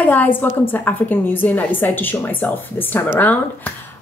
Hi guys, welcome to African Musing. I decided to show myself this time around.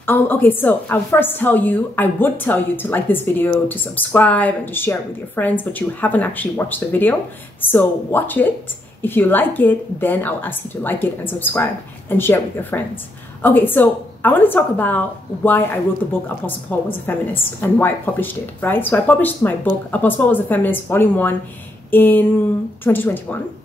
Um, okay, so I'll first tell you, I would tell you to like this video, to subscribe and to share it with your friends, but you haven't actually watched the video. So watch it. If you like it, then I'll ask you to like it and subscribe and share it with your friends. Okay, so I want to talk about why I wrote the book Apostle Paul was a feminist and why I published it, right? So I published my book Apostle Paul was a feminist, volume one in 2021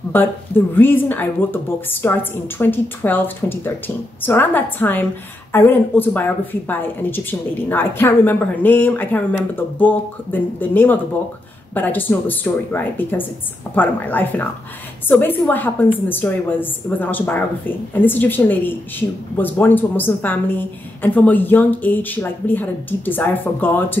but the reason I wrote the book starts in 2012, 2013. So around that time, I read an autobiography by an Egyptian lady. Now, I can't remember her name, I can't remember the book, the, the name of the book, but I just know the story, right? Because it's a part of my life now. So basically what happens in the story was, it was an autobiography. And this Egyptian lady, she was born into a Muslim family. And from a young age, she like really had a deep desire for God, to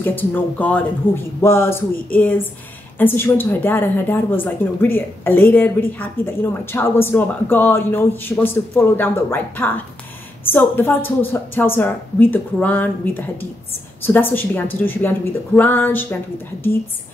get to know God and who he was, who he is. And so she went to her dad, and her dad was like, you know, really elated, really happy that, you know, my child wants to know about God, you know, she wants to follow down the right path. So the father tells her, tells her, read the Quran, read the Hadiths. So that's what she began to do. She began to read the Quran, she began to read the Hadiths.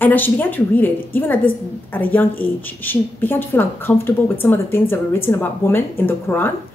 And as she began to read it, even at this at a young age, she began to feel uncomfortable with some of the things that were written about women in the Quran.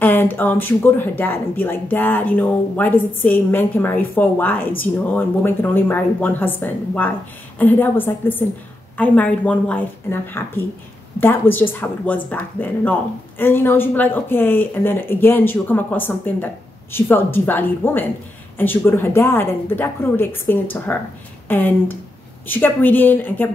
And um, she would go to her dad and be like, Dad, you know, why does it say men can marry four wives, you know, and women can only marry one husband? Why? And her dad was like, Listen, I married one wife and I'm happy. That was just how it was back then and all. And, you know, she'd be like, Okay. And then again, she would come across something that she felt devalued woman. And she'd go to her dad, and the dad couldn't really explain it to her. And she kept reading and kept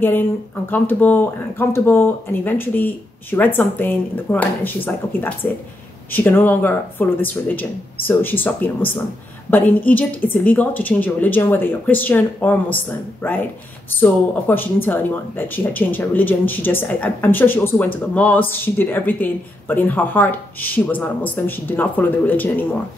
getting uncomfortable and uncomfortable. And eventually, she read something in the Quran and she's like, Okay, that's it she can no longer follow this religion. So she stopped being a Muslim. But in Egypt, it's illegal to change your religion, whether you're Christian or Muslim, right? So, of course, she didn't tell anyone that she had changed her religion. She just, I, am sure she also went to the mosque, she did everything, but in her heart, she was not a Muslim. She did not follow the religion anymore.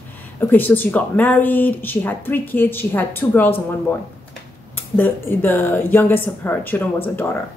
Okay, so she got married, she had three kids, she had two girls and one boy. The, the youngest of her children was a daughter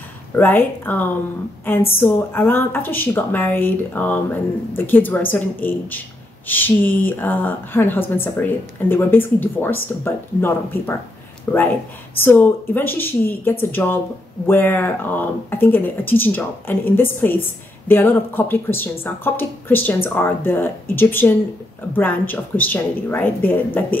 right? Um, and so around after she got married um, and the kids were a certain age, she, uh, her and her husband separated, and they were basically divorced, but not on paper, right? So eventually, she gets a job where um, I think a, a teaching job, and in this place. There are a lot of Coptic Christians. Now, Coptic Christians are the Egyptian branch of Christianity, right? They're like the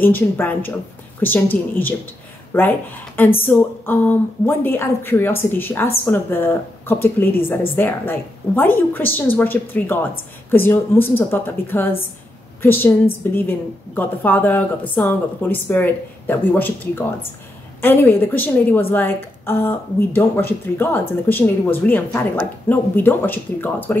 ancient branch of Christianity in Egypt right? And so um, one day, out of curiosity, she asked one of the Coptic ladies that is there, like, why do you Christians worship three gods? Because, you know, Muslims have thought that because Christians believe in God the Father, God the Son, God the Holy Spirit, that we worship three gods. Anyway, the Christian lady was like, uh, we don't worship three gods. And the Christian lady was really emphatic, like, no, we don't worship three gods. What are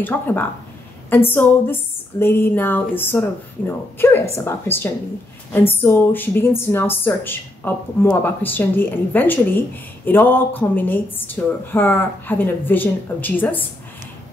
you talking about? And so this lady now is sort of, you know, curious about Christianity. And so she begins to now search up more about Christianity, and eventually it all culminates to her having a vision of Jesus.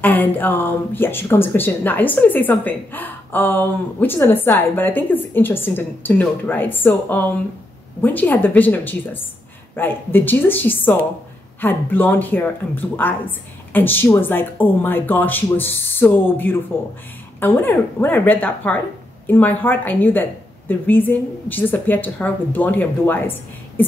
And um, yeah, she becomes a Christian. Now, I just want to say something, um, which is an aside, but I think it's interesting to, to note, right? So, um, when she had the vision of Jesus, right, the Jesus she saw had blonde hair and blue eyes, and she was like, "Oh my gosh, she was so beautiful." And when I when I read that part, in my heart, I knew that the reason Jesus appeared to her with blonde hair and blue eyes is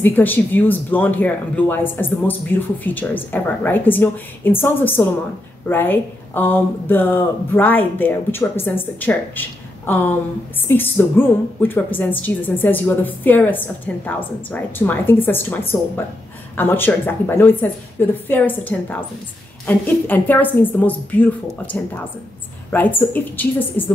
because she views blonde hair and blue eyes as the most beautiful features ever, right? Because, you know, in Songs of Solomon, right, um, the bride there, which represents the church, um, speaks to the groom, which represents Jesus, and says, You are the fairest of ten thousands, right? To my, I think it says to my soul, but I'm not sure exactly, but I know it says, You're the fairest of ten thousands. And if and means the most beautiful of ten thousands, right? So if Jesus is the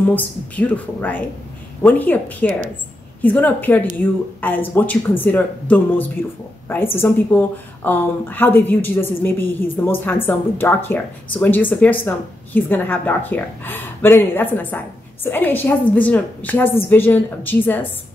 most beautiful, right? when he appears, he's going to appear to you as what you consider the most beautiful, right? So some people, um, how they view Jesus is maybe he's the most handsome with dark hair. So when Jesus appears to them, he's going to have dark hair. But anyway, that's an aside. So anyway, she has this vision of she has this vision of Jesus,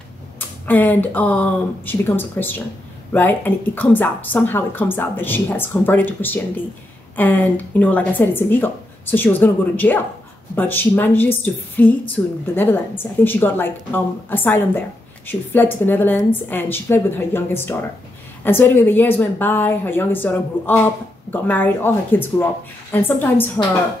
and um, she becomes a Christian, right? And it, it comes out somehow. It comes out that she has converted to Christianity, and you know, like I said, it's illegal. So she was going to go to jail but she manages to flee to the Netherlands. I think she got like um, asylum there. She fled to the Netherlands and she fled with her youngest daughter. And so anyway, the years went by, her youngest daughter grew up, got married, all her kids grew up. And sometimes her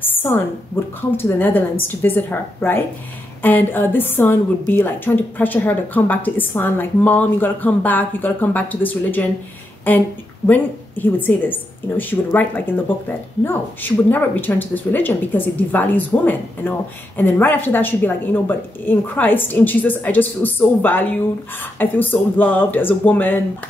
son would come to the Netherlands to visit her, right? And uh, this son would be like trying to pressure her to come back to Islam, like, mom, you gotta come back, you gotta come back to this religion. And when he would say this, you know, she would write like in the book that no, she would never return to this religion because it devalues women and all. And then right after that, she'd be like, you know, but in Christ, in Jesus, I just feel so valued. I feel so loved as a woman.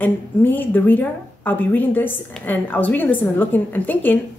And me, the reader, I'll be reading this, and I was reading this and looking and thinking,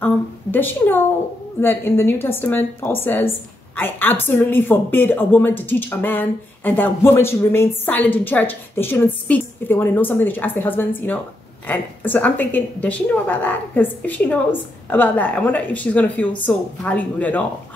um, does she know that in the New Testament, Paul says, I absolutely forbid a woman to teach a man and that women should remain silent in church. They shouldn't speak. If they want to know something, they should ask their husbands, you know. And so I'm thinking, does she know about that? Because if she knows about that, I wonder if she's going to feel so valued at all.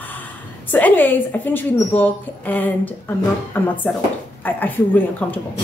So anyways, I finished reading the book and I'm not, I'm not settled. I, I feel really uncomfortable.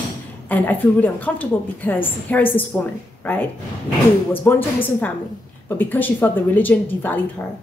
And I feel really uncomfortable because here is this woman, right, who was born into a Muslim family, but because she felt the religion devalued her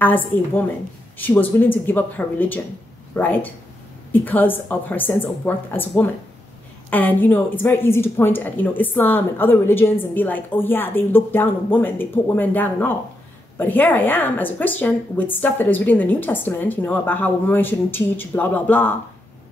as a woman, she was willing to give up her religion, right? Because of her sense of worth as a woman. And you know, it's very easy to point at, you know, Islam and other religions and be like, oh yeah, they look down on women, they put women down and all. But here I am as a Christian with stuff that is written in the New Testament, you know, about how women shouldn't teach, blah, blah, blah,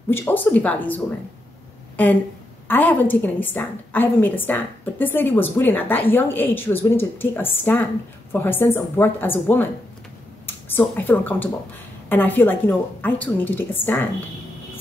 which also devalues women. And I haven't taken any stand. I haven't made a stand. But this lady was willing, at that young age, she was willing to take a stand for her sense of worth as a woman. So I feel uncomfortable. And I feel like, you know, I too need to take a stand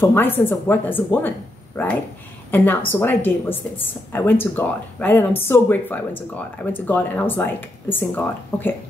for my sense of worth as a woman, right? And now, so what I did was this I went to God, right? And I'm so grateful I went to God. I went to God and I was like, listen, God, okay,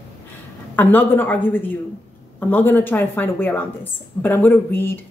I'm not going to argue with you. I'm not going to try to find a way around this, but I'm going to read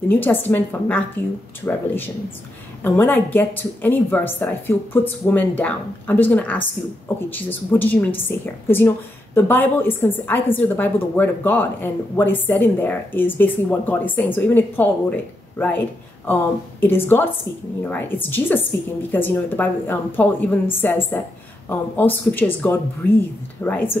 the New Testament from Matthew to Revelations. And when I get to any verse that I feel puts women down, I'm just going to ask you, okay, Jesus, what did you mean to say here? Because, you know, the Bible is, I consider the Bible the word of God. And what is said in there is basically what God is saying. So even if Paul wrote it, right, um, it is God speaking, you know, right? It's Jesus speaking because, you know, the Bible, um, Paul even says that um, all scripture is God breathed, right? So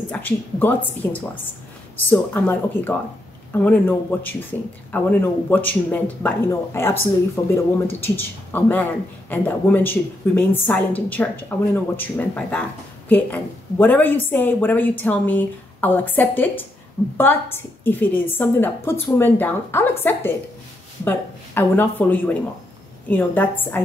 it's actually God speaking to us. So I'm like, okay, God, I want to know what you think. I want to know what you meant by, you know, I absolutely forbid a woman to teach a man and that women should remain silent in church. I want to know what you meant by that. Okay, and whatever you say, whatever you tell me, I'll accept it. But if it is something that puts women down, I'll accept it. But I will not follow you anymore. You know, that's, I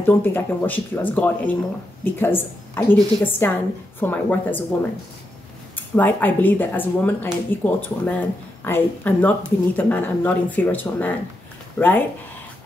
don't think I can worship you as God anymore because I need to take a stand for my worth as a woman. Right? I believe that as a woman, I am equal to a man I, I'm not beneath a man, I'm not inferior to a man, right?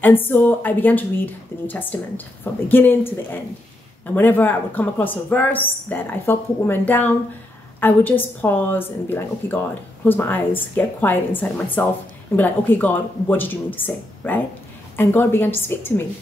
And so I began to read the New Testament from beginning to the end. And whenever I would come across a verse that I felt put women down, I would just pause and be like, okay, God, close my eyes, get quiet inside of myself, and be like, okay, God, what did you mean to say, right? And God began to speak to me.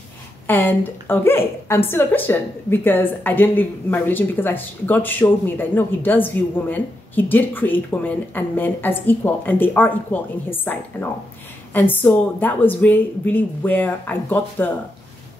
And okay, I'm still a Christian because I didn't leave my religion because I, God showed me that no, He does view women he did create women and men as equal and they are equal in his sight and all and so that was really really where i got the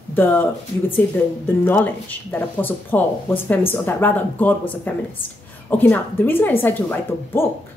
the you could say the the knowledge that apostle paul was feminist or that rather god was a feminist okay now the reason i decided to write the book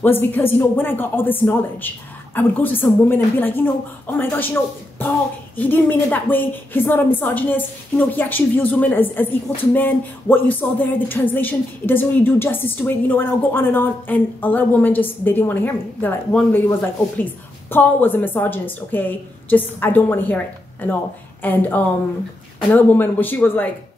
was because you know when i got all this knowledge I would go to some woman and be like, you know, oh my gosh, you know, Paul, he didn't mean it that way. He's not a misogynist. You know, he actually views women as, as equal to men. What you saw there, the translation, it doesn't really do justice to it, you know, and I'll go on and on. And a lot of women just, they didn't want to hear me. They're like, one lady was like, oh, please, Paul was a misogynist, okay? Just, I don't want to hear it and all. And um, another woman, well, she was like,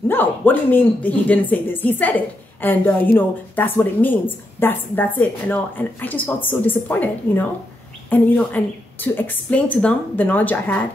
no, what do you mean he didn't say this? He said it and uh, you know that's what it means that's that's it and all and i just felt so disappointed you know and you know and to explain to them the knowledge i had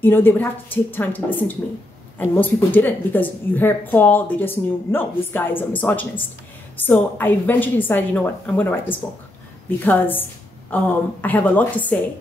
you know they would have to take time to listen to me. And most people didn't because you heard paul they just knew no this guy is a misogynist. So i eventually decided you know what i'm going to write this book because um, i have a lot to say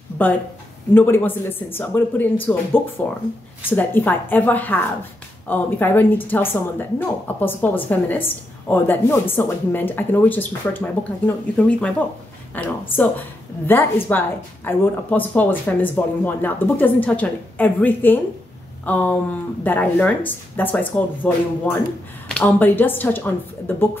but nobody wants to listen. So i'm going to put it into a book form so that if i ever have um, if i ever need to tell someone that no apostle paul was a feminist or that no this is not what he meant i can always just refer to my book like you know you can read my book and all. So that is why I wrote Apostle Paul was a feminist volume one. Now the book doesn't touch on everything um, that I learned. That's why it's called volume one. Um, but it does touch on the book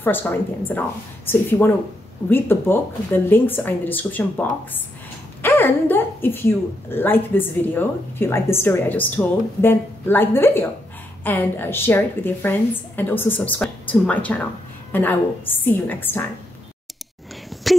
First Corinthians and all. So if you want to read the book, the links are in the description box. And if you like this video, if you like the story I just told, then like the video and uh, share it with your friends and also subscribe to my channel. And I will see you next time.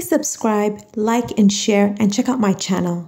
Subscribe, like, and share, and check out my channel.